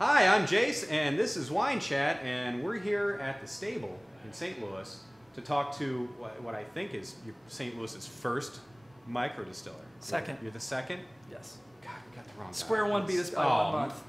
Hi, I'm Jace, and this is Wine Chat, and we're here at the stable in St. Louis to talk to what, what I think is your- St. Louis's first micro distiller. Second. You're the second? Yes. God, we got the wrong guy. Square one beat us by Oh, one month.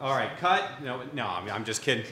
All right, cut. No, no, I'm, I'm just kidding.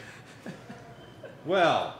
well,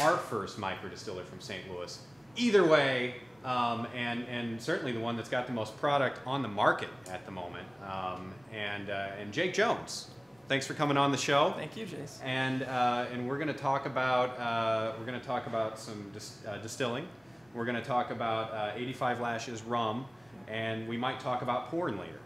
our first micro distiller from St. Louis. Either way, um, and and certainly the one that's got the most product on the market at the moment. Um, and uh, and Jake Jones, thanks for coming on the show. Thank you, Jace. And uh, and we're going to talk about uh, we're going to talk about some dis- uh, distilling. We're going to talk about uh, 85 lashes rum, and we might talk about porn later.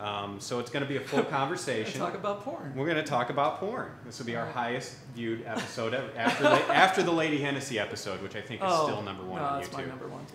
Um, so it's going to be a full conversation. talk about porn. We're going to talk about porn. This will be our highest viewed episode ever, after the, after the Lady Hennessy episode, which I think is oh, still number one no, on that's my YouTube. number one too.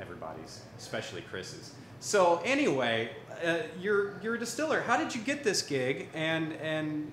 Everybody's, especially Chris's. So anyway, uh, you're you're a distiller. How did you get this gig? And and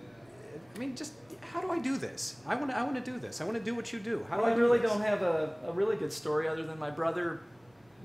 I mean, just how do I do this? I want to I want to do this. I want to do what you do. How well, do I, I do really this? don't have a, a really good story other than my brother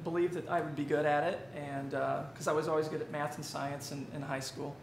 believed that I would be good at it, and because I was always good at math and science in, in high school.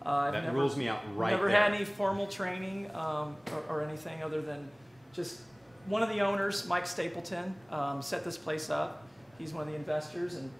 Uh, That never, rules me out right never there. had any formal training um, or, or anything other than just one of the owners, Mike Stapleton, um, set this place up. He's one of the investors, and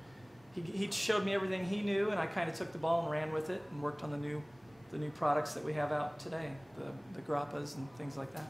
he, he showed me everything he knew, and I kind of took the ball and ran with it and worked on the new the new products that we have out today, the the grappas and things like that.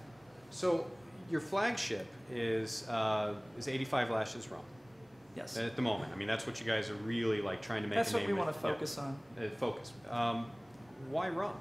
So your flagship is uh, is 85 lashes rum Yes, at the moment. I mean, that's what you guys are really like trying to make. that's a what we want with. to Yeah. focus on. Uh, focus. Um, why rum?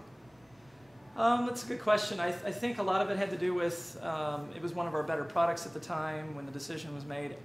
Um, that's a good question. I, I think a lot of it had to do with um, it was one of our better products at the time when the decision was made,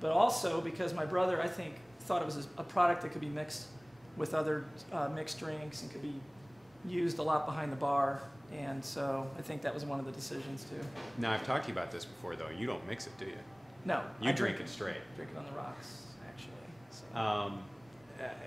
but also because my brother, I think, thought it was a product that could be mixed with other uh, mixed drinks and could be used a lot behind the bar, and so I think that was one of the decisions too. Now I've talked to you about this before, though. You don't mix it, do you? No, You I drink it straight. Drink it on the rocks, actually. So. Um,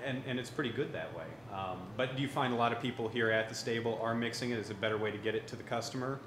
and, and it's pretty good that way. Um, but do you find a lot of people here at the stable are mixing it as a better way to get it to the customer?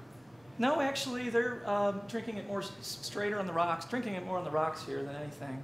No, actually, they're um, drinking it more straighter on the rocks, drinking it more on the rocks here than anything.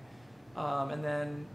Um, and then,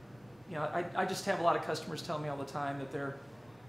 you know, I, I just have a lot of customers tell me all the time that they're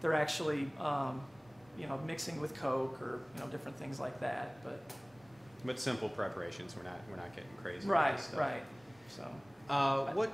they're actually, um, you know, mixing with Coke or you know different things like that. But But simple preparations. We're not we're not getting crazy. right, right. So Uh, what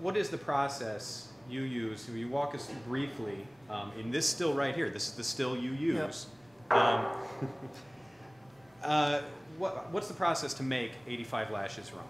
what is the process you use? You walk us briefly um, in this still right here? This is the still you use. Um, uh, what, what's the process to make 85 lashes rum?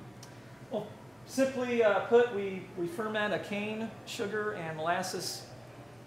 Well, simply uh, put, we, we ferment a cane, sugar, and molasses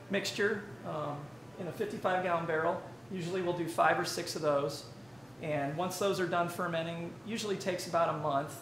mixture um, in a 55 gallon barrel. Usually we'll do five or six of those. And once those are done fermenting, usually takes about a month.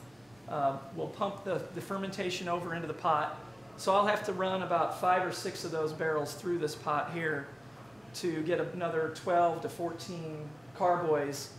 Uh, we'll pump the, the fermentation over into the pot. So I'll have to run about five or six of those barrels through this pot here to get another 12 to 14 carboys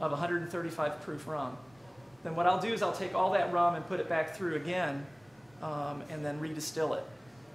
of 135 proof rum. Then what I'll do is I'll take all that rum and put it back through again um, and then redistill it.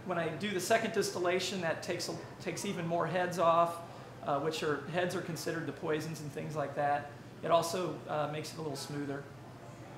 When I do the second distillation, that takes, takes even more heads off, uh, which are, heads are considered the poisons and things like that. It also uh, makes it a little smoother.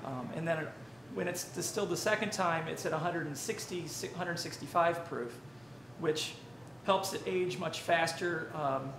Um, and then it, when it's distilled the second time, it's at 160, 165 proof, which helps it age much faster. Um,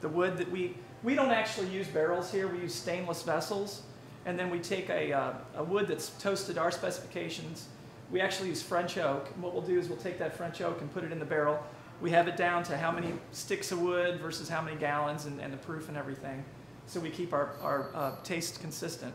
the wood that we, we don't actually use barrels here, we use stainless vessels. And then we take a, uh, a wood that's toasted our specifications. We actually use French oak. And what we'll do is we'll take that French oak and put it in the barrel. We have it down to how many sticks of wood versus how many gallons and, and the proof and everything. So we keep our, our uh, taste consistent.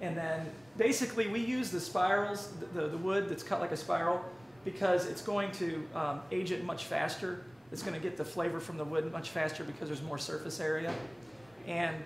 And then basically we use the spirals, the, the, the wood that's cut like a spiral, because it's going to um, age it much faster. It's going to get the flavor from the wood much faster because there's more surface area. And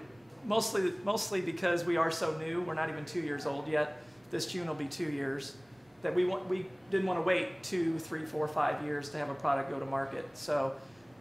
mostly, mostly because we are so new, we're not even two years old yet. This June will be two years. That we want, we didn't want to wait two, three, four, five years to have a product go to market. So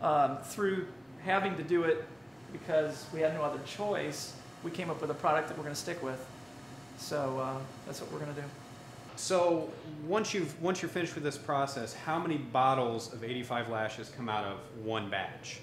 um, through having to do it because we had no other choice, we came up with a product that we're going to stick with. So uh, that's what we're going to do. So once you've once you're finished with this process, how many bottles of 85 lashes come out of one batch?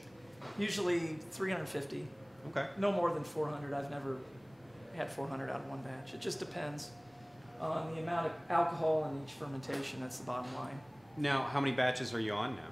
Usually 350, Okay. no more than 400. I've never had 400 out of one batch. It just depends on the amount of alcohol in each fermentation. That's the bottom line. Now, how many batches are you on now?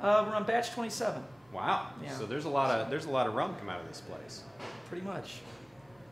Uh, we're on batch 27. Wow. Yeah. So there's a lot of there's a lot of rum come out of this place. pretty much.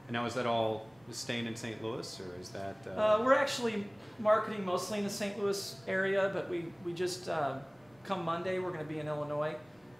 And now is that all staying in St. Louis, or is that? Uh, Uh, we're actually marketing mostly in the St. Louis area, but we, we just, uh, come Monday, we're going to be in Illinois.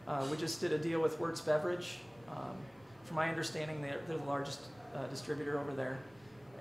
Uh, we just did a deal with Wirtz Beverage. Um, from my understanding, they're, they're the largest uh, distributor over there.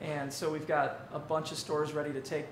And so we've got a bunch of stores ready to take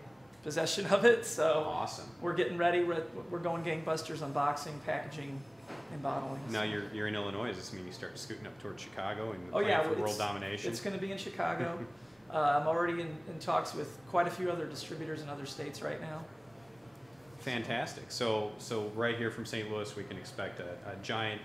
possession of it. So awesome. we're getting ready. We're, we're going gangbusters on boxing, packaging, and bottling. Now you're you're in Illinois. Does this mean you start scooting up towards Chicago and Oh, yeah, for world domination? It's going to be in Chicago. uh, I'm already in, in talks with quite a few other distributors in other states right now. Fantastic. So, so right here from St. Louis, we can expect a, a giant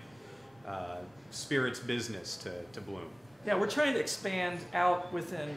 uh, spirits business to, to bloom. Yeah, we're trying to expand out within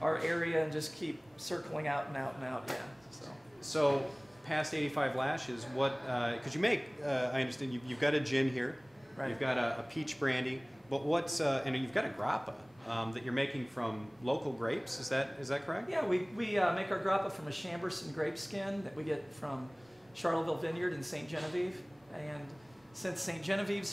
our area and just keep circling out and out and out. Yeah. So So, past 85 lashes, what? Because you make, uh, I understand you, you've got a gin here, Right. you've got a, a peach brandy, but what's uh, and you've got a grappa um, that you're making from local grapes. Is that is that correct? yeah, we we uh, make our grappa from a Chambourcin grape skin that we get from Charleville Vineyard in St. Genevieve, and since St. Genevieve's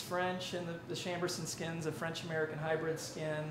French and the, the Chambourcin skin's a French American hybrid skin,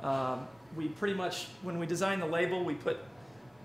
um, we pretty much when we design the label we put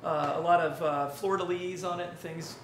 uh, a lot of uh, fleur de lis on it and things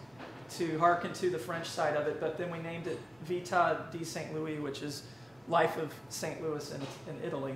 to hearken to the French side of it, but then we named it Vita di St. Louis, which is Life of St. Louis in, in Italy.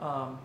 Um,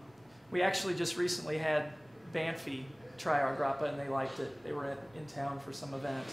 we actually just recently had Banfi try our grappa and they liked it. They were in, in town for some event.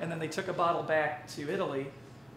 And then they took a bottle back to Italy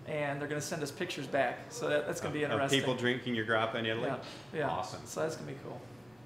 and they're going to send us pictures back. So that, that's going to be Of- of interesting. people drinking your grappa in Italy. Yeah, yeah. Awesome. So that's going to be cool.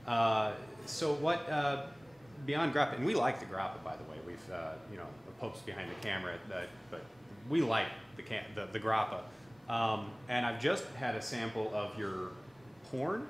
Uh, so what uh, beyond grappa, and we like the grappa, by the way. We've uh, you know the Pope's behind the camera, but, but we like the can the, the grappa. Um, and I've just had a sample of your corn,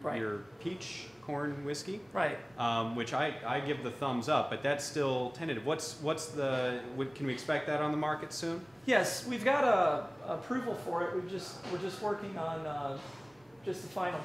Right. your peach corn whiskey, Right. um, which I, I give the thumbs up, but that's still tentative. What's what's the what, can we expect that on the market soon? Yes, we've got a approval for it. We've just we're just working on uh, just the final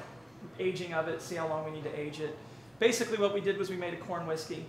aging of it. See how long we need to age it. Basically, what we did was we made a corn whiskey,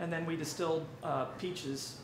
and then we distilled uh, peaches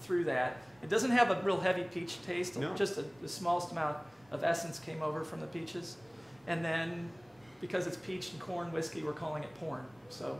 through that. It doesn't have a real heavy peach taste. No. Just a, the smallest amount of essence came over from the peaches, and then because it's peach and corn whiskey, we're calling it porn. So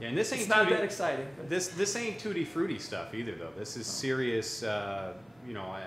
Yeah, and this ain't it's not that exciting. but- This this ain't tutti frutti stuff either, though. This is serious. Uh, you know, I,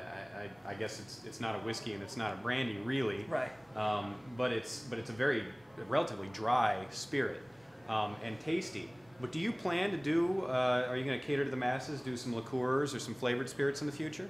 I, I guess it's it's not a whiskey and it's not a brandy really, Right. um, but it's but it's a very relatively dry spirit um, and tasty. But do you plan to do? Uh, are you going to cater to the masses? Do some liqueurs or some flavored spirits in the future?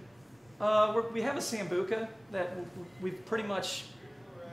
Uh, we have a Sambuca that we've pretty much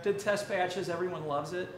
did test batches. Everyone loves it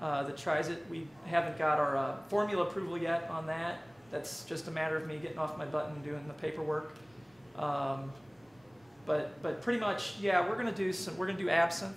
uh, that tries it. We haven't got our uh, formula approval yet on that. That's just a matter of me getting off my butt and doing the paperwork. Um, but but pretty much, yeah, we're gonna do some. We're gonna do absinthe.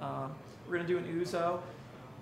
Um, we're gonna do an ouzo.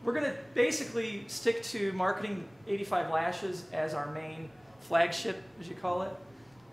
We're gonna basically stick to marketing 85 Lashes as our main flagship, as you call it.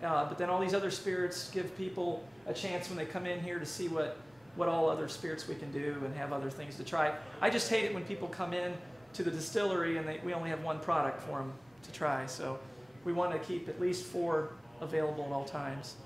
Uh, but then all these other spirits give people a chance when they come in here to see what, what all other spirits we can do and have other things to try. I just hate it when people come in to the distillery and they, we only have one product for them to try. So we want to keep at least four available at all times.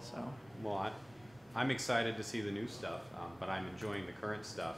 So Well, I, I'm excited to see the new stuff, um, but I'm enjoying the current stuff.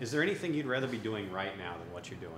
Is there anything you'd rather be doing right now than what you're doing?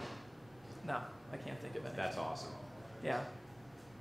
no, I can't think of anything. That's awesome. Yeah,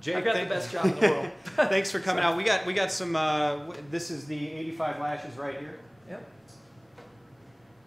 Jake, I've got the best job in the world. Thanks for coming out. We got we got some. Uh, w- this is the 85 lashes right here. Yep.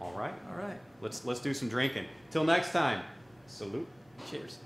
All right. All right. Let's let's do some drinking. Till next time. Salute. Cheers.